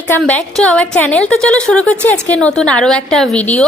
Welcome back to our channel তো চলো শুরু করছি আজকে নতুন আরও একটা ভিডিও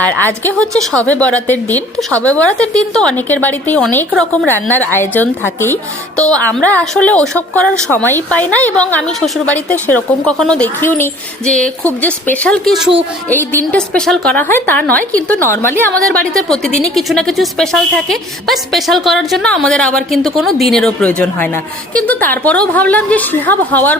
আর আজকে হচ্ছে সবে বরাতের দিন। তো সবে বরাতের দিন তো অনেকের বাড়িতেই অনেক রকম রান্নার আয়োজন থাকেই। তো আমরা আসলে ওসব করার সময়ই পাই না এবং আমি শ্বশুরবাড়িতে সেরকম কখনো দেখিও নি যে খুব যে স্পেশাল কিছু এই দিনটা স্পেশাল করা হয় তা নয়। কিন্তু নর্মালি আমাদের বাড়িতে প্রতিদিনই কিছু না কিছু স্পেশাল থাকে বা স্পেশাল করার জন্য আমাদের আবার কিন্তু কোনো দিনেরও প্রয়োজন হয় না। কিন্তু তারপরেও ভাবলাম যে শিহাব হওয়ার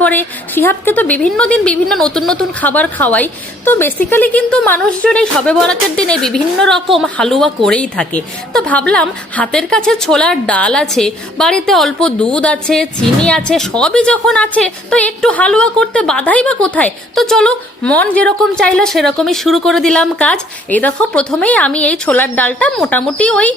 পরে শিহাবকে তো বিভিন্ন দিন বিভিন্ন নতুন নতুন খাবার খাওয়াই। তো বেসিক্যালি কিন্তু মানুষজন এই সবে বরাতের দিনে বিভিন্ন রকম হালুয়া করেই থাকে। তো ভাবলাম হাতের কাছে ছোলার ডাল আছে, বাড়িতে অল্প দুধ আছে, চিনি আছে, সবই যখন আছে, তো একটু হালুয়া করতে বাধাই বা কোথায়? তো চলো, মন যেরকম চাইলো সেরকমই শুরু করে দিলাম কাজ। এই দেখো, প্রথমেই আমি এই ছোলার ডালটা মোটামুটি ওই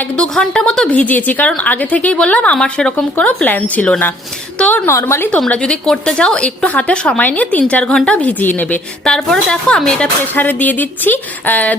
এক দু ঘণ্টা মতো ভিজিয়েছি, কারণ আগে থেকেই বললাম আমার সেরকম কোনো প্ল্যান ছিল না। তো নর্মালি তোমরা যদি করতে চাও একটু হাতে সময় নিয়ে তিন চার ঘণ্টা ভিজিয়ে নেবে। তারপরে দেখো, আমি এটা প্রেসারে দিয়ে দিচ্ছি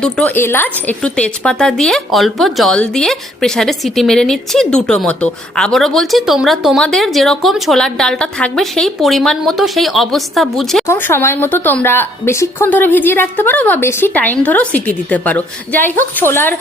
দুটো এলাচ, একটু তেজপাতা দিয়ে, অল্প জল দিয়ে প্রেসারে সিটি মেরে নিচ্ছি দুটো মতো। আবারও বলছি, তোমরা তোমাদের যেরকম ছোলার ডালটা থাকবে, সেই পরিমাণ মতো, সেই অবস্থা বুঝে, কম সময় মতো তোমরা বেশিক্ষণ ধরে ভিজিয়ে রাখতে পারো বা বেশি টাইম ধরেও সিটি দিতে পারো। যাই হোক, ছোলার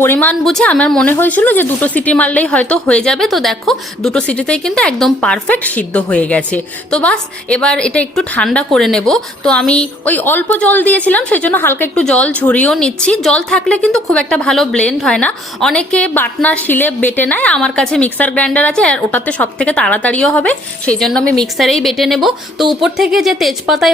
পরিমাণ বুঝে আমার মনে হয়েছিল যে দুটো সিটি মারলেই হয়তো হয়ে যাবে। তো দেখো, দুটো সিটিতেই কিন্তু একদম পারফেক্ট সিদ্ধ হয়ে গেছে। তো বাস, এবার এটা একটু ঠান্ডা করে নেব। তো আমি ওই অল্প জল দিয়েছিলাম, সেই জন্য হালকা একটু জল ঝরিয়েও নিচ্ছি। জল থাকলে কিন্তু খুব একটা ভালো ব্লেন্ড হয় না। অনেকে বাটনা, শিলে বেটে নেয়, আমার কাছে মিক্সার গ্রাইন্ডার আছে, আর ওটাতে সব থেকে তাড়াতাড়িও হবে, সেই জন্য আমি মিক্সারেই বেটে নেব। তো উপর থেকে যে তেজপাতা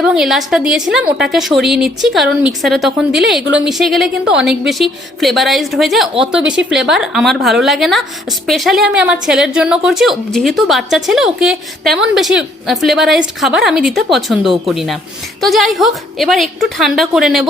এবং এলাচটা দিয়েছিলাম, ওটাকে সরিয়ে নিচ্ছি, কারণ মিক্সারে তখন দিলে এগুলো মিশে গেলে কিন্তু অনেক বেশি ফ্লেভারাইজড হয়ে যায়। অত বেশি ফ্লেভার আমার ভালো লাগে না। স্পেশালি আমি আমার ছেলের জন্য করছি যেহেতু বাচ্চা ছেলে, ওকে তেমন বেশি ফ্লেভারাইজড খাবার আমি দিতে পছন্দও করি না। তো যাই হোক, এবার একটু ঠান্ডা করে নেব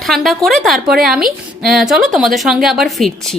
ঠান্ডা করে তারপরে আমি চলো তোমাদের সঙ্গে আবার ফিরছি।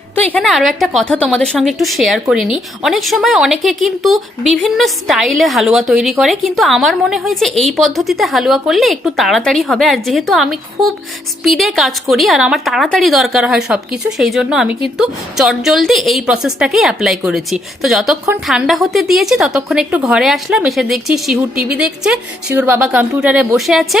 তো এখানে আরও একটা কথা তোমাদের সঙ্গে একটু শেয়ার করে নিই অনেক সময় অনেকে কিন্তু বিভিন্ন স্টাইলে হালুয়া তৈরি করে, কিন্তু আমার মনে হয় যে এই পদ্ধতিতে হালুয়া করলে একটু তাড়াতাড়ি হবে। আর যেহেতু আমি খুব স্পিডে কাজ করি আর আমার তাড়াতাড়ি দরকার হয় সব কিছু সেই জন্য আমি কিন্তু চটজলদি এই প্রসেসটাকেই অ্যাপ্লাই করেছি। তো যতক্ষণ ঠান্ডা হতে দিয়েছি, ততক্ষণ একটু ঘরে আসলাম, এসে দেখছি শিহুর টিভি দেখছে, শিহুর বাবা কম্পিউটারে বসে আছে।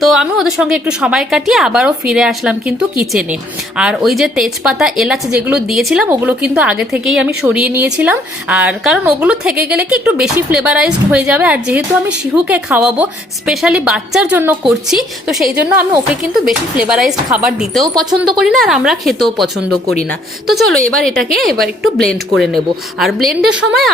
তো আমি ওদের সঙ্গে একটু সময় কাটিয়ে আবারও ফিরে আসলাম কিন্তু কিচেনে আর ওই যে তেজপাতা, এলাচ যেগুলো দিয়েছিলাম, ওগুলো কিন্তু আগে থেকেই আমি সরিয়ে নিয়েছিলাম। আর কারণ ওগুলো থেকে গেলে কি একটু বেশি ফ্লেভারাইজড হয়ে যাবে। আর যেহেতু আমি শিহুকে খাওয়াবো স্পেশালি বাচ্চার জন্য করছি, তো সেই জন্য আমি ওকে কিন্তু বেশি ফ্লেভারাইজড খাবার দিতেও পছন্দ করি না, আর আমরা খেতেও পছন্দ করি না। তো চলো এবার এটাকে এবার একটু ব্লেন্ড করে নেব। আর ব্লেন্ডের সময়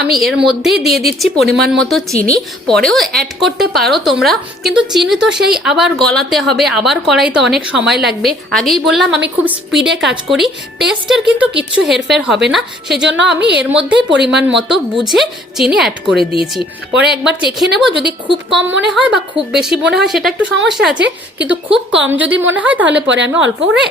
আমি এর মধ্যেই দিয়ে দিচ্ছি পরিমাণ মতো চিনি। পরেও অ্যাড করতে পারো তোমরা, কিন্তু চিনি তো সেই আবার গলাতে হবে, আবার কড়াইতে অনেক সময় লাগবে। আগেই বললাম আমি খুব স্পিডে কাজ করি টেস্টের কিন্তু কিচ্ছু হেরফের হবে না, সেজন্য আমি এর মধ্যে পরিমাণ মতো বুঝে চিনি অ্যাড করে দিয়েছি। পরে একবার চেখে নেব, যদি খুব কম মনে হয় বা খুব বেশি মনে হয় সেটা একটু সমস্যা আছে, কিন্তু খুব কম যদি মনে হয় তাহলে পরে আমি অল্প করে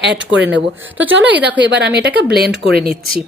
অ্যাড করে নেব। তো চলো এই দেখো, এবার আমি এটাকে ব্লেন্ড করে নিচ্ছি।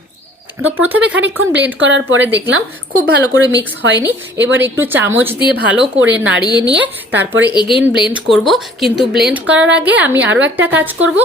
তো প্রথমে খানিকক্ষণ ব্লেন্ড করার পরে দেখলাম খুব ভালো করে মিক্স হয়নি। এবার একটু চামচ দিয়ে ভালো করে নাড়িয়ে নিয়ে তারপরে এগেইন ব্লেন্ড করব। কিন্তু ব্লেন্ড করার আগে আমি আরও একটা কাজ করব।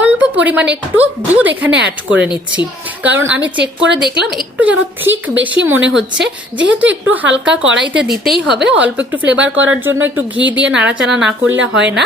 অল্প পরিমাণে একটু দুধ এখানে অ্যাড করে নিচ্ছি। কারণ আমি চেক করে দেখলাম একটু যেন থিক বেশি মনে হচ্ছে। যেহেতু একটু হালকা কড়াইতে দিতেই হবে, অল্প একটু ফ্লেভার করার জন্য একটু ঘি দিয়ে নাড়াচাড়া না করলে হয় না।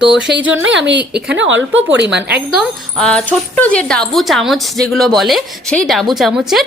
তো সেই জন্যই আমি এখানে অল্প পরিমাণ, একদম ছোট্ট যে ডাবু চামচ যেগুলো বলে, সেই ডাবু চামচের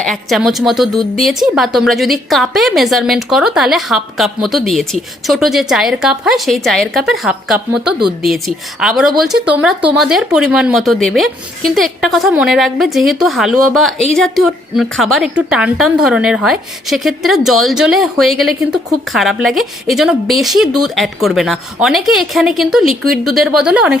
এক চামচ মতো দুধ দিয়েছি বা তোমরা যদি কাপে মেজারমেন্ট করো তাহলে হাফ কাপ মতো দিয়েছি। ছোট যে চায়ের কাপ হয় সেই চায়ের কাপের হাফ কাপ মতো দুধ দিয়েছি। আবারও বলছি, তোমরা তোমাদের পরিমাণ মতো দেবে, কিন্তু একটা কথা মনে রাখবে, যেহেতু হালুয়া বা এই জাতীয় খাবার একটু টান টান ধরনের হয়, সেক্ষেত্রে জল জলে হয়ে গেলে কিন্তু খুব খারাপ লাগে এই জন্য বেশি দুধ অ্যাড করবে না। অনেকে এখানে কিন্তু লিকুইড দুধের বদলে অনেক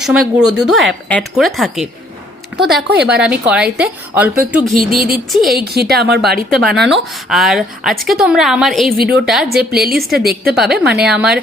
সময় গুঁড়ো দুধও অ্যাড করে থাকে। তো দেখো, এবার আমি কড়াইতে অল্প একটু ঘি দিয়ে দিচ্ছি। এই ঘিটা আমার বাড়িতে বানানো। আর আজকে তোমরা আমার এই ভিডিওটা যে প্লেলিস্টে দেখতে পাবে মানে আমার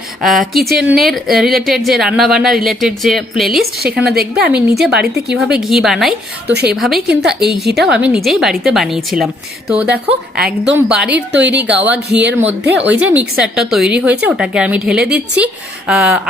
কিচেনের রিলেটেড যে রান্নাবান্না রিলেটেড যে প্লেলিস্ট সেখানে দেখবে আমি নিজে বাড়িতে কীভাবে ঘি বানাই। তো সেইভাবেই কিন্তু এই ঘিটাও আমি নিজেই বাড়িতে বানিয়েছিলাম। তো দেখো, একদম বাড়ির তৈরি গাওয়া ঘিয়ের মধ্যে ওই যে মিক্সারটা তৈরি হয়েছে, ওটাকে আমি ঢেলে দিচ্ছি।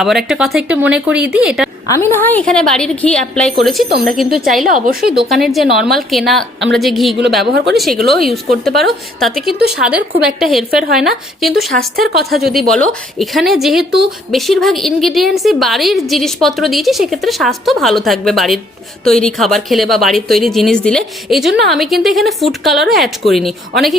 আবার একটা কথা একটু মনে করিয়ে দিই, এটা আমি না হয় এখানে বাড়ির ঘি অ্যাপ্লাই করেছি, তোমরা কিন্তু চাইলে অবশ্যই দোকানের যে নর্মাল কেনা, আমরা যে ঘিগুলো ব্যবহার করি সেগুলোও ইউজ করতে পারো। তাতে কিন্তু স্বাদের খুব একটা হেরফের হয় না। কিন্তু স্বাস্থ্যের কথা যদি বলো, এখানে যেহেতু বেশিরভাগ ইনগ্রিডিয়েন্টসই বাড়ির জিনিসপত্র দিয়েছি, সেক্ষেত্রে স্বাস্থ্য ভালো থাকবে বাড়ির তৈরি খাবার খেলে বা বাড়ির তৈরি জিনিস দিলে। এই জন্য আমি কিন্তু এখানে ফুড কালারও অ্যাড করিনি। অনেকে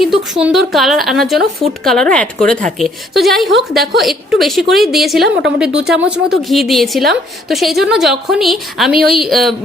কিন্তু সুন্দর কালার আনার জন্য ফুড কালারও অ্যাড করে থাকে। তো যাই হোক, দেখো, একটু বেশি করেই দিয়েছিলাম, মোটামুটি দু চামচ মতো ঘি দিয়েছিলাম। তো সেই জন্য যখনই আমি ওই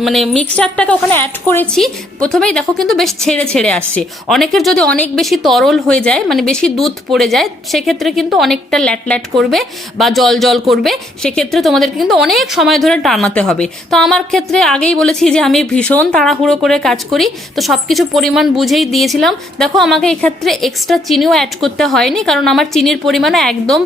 মানে মিক্সচারটাকে ওখানে অ্যাড করেছি, প্রথমেই দেখো কিন্তু বেশ ছেড়ে ছেড়ে আসছে। অনেকের যদি অনেক বেশি তরল হয়ে যায় মানে বেশি দুধ পড়ে যায়, সেক্ষেত্রে কিন্তু অনেকটা ল্যাট ল্যাট করবে বা জল জল করবে, সেক্ষেত্রে তোমাদেরকে কিন্তু অনেক সময় ধরে টানাতে হবে। তো আমার ক্ষেত্রে আগেই বলেছি যে আমি ভীষণ তাড়াহুড়ো করে কাজ করি, তো সব কিছু পরিমাণ বুঝেই দিয়েছিলাম। দেখো আমাকে এক্ষেত্রে এক্সট্রা চিনিও অ্যাড করতে হয়নি, কারণ আমার চিনির পরিমাণও একদম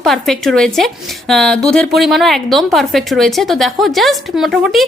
পারফেক্ট রয়েছে দুধের পরিমাণও একদম পারফেক্ট রয়েছে। তো দেখো জাস্ট মোটামুটি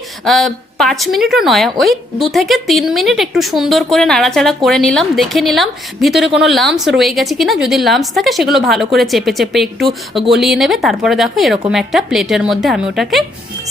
পাঁচ মিনিটও নয়, ওই দু থেকে তিন মিনিট একটু সুন্দর করে নাড়াচাড়া করে নিলাম, দেখে নিলাম, ভিতরে কোনো লাম্পস রয়ে গেছে কিনা, যদি লাম্পস থাকে সেগুলো ভালো করে চেপে চেপে একটু গলিয়ে নেবে, তারপরে দেখো এরকম একটা প্লেটের মধ্যে আমি ওটাকে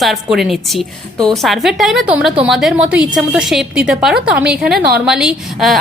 সার্ভ করে নিচ্ছি। তো সার্ভের টাইমে তোমরা তোমাদের মতো ইচ্ছা মতো শেপ দিতে পারো। তো আমি এখানে নর্মালি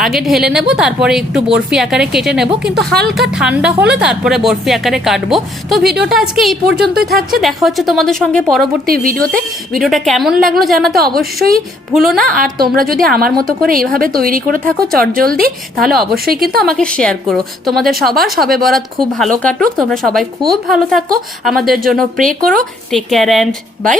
আগে ঢেলে নেব, তারপরে একটু বরফি আকারে কেটে নেব। কিন্তু হালকা ঠান্ডা হলে তারপরে বরফি আকারে কাটবো। তো ভিডিওটা আজকে এই পর্যন্তই থাকছে। দেখা হচ্ছে তোমাদের সঙ্গে পরবর্তী ভিডিওতে। ভিডিওটা কেমন লাগল জানাতে অবশ্যই ভুলো না। আর তোমরা যদি আমার মতো করে এইভাবে তৈরি করে থাকো চটজলদি, তাহলে অবশ্যই কিন্তু আমাকে শেয়ার করো। তোমাদের সবার সবে বরাত খুব ভালো কাটুক। তোমরা সবাই খুব ভালো থাকো। আমাদের জন্য প্রে করো। Take care and bye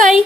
bye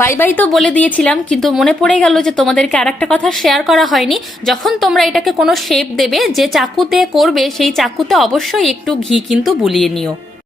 bye bye তো বলে দিয়েছিলাম, কিন্তু মনে পড়ে গেল যে তোমাদেরকে আর একটা কথা শেয়ার করা হয়নি। যখন তোমরা এটাকে কোনো শেপ দেবে, যে চাকুতে করবে, সেই চাকুতে অবশ্যই একটু ঘি কিন্তু বুলিয়ে নিও।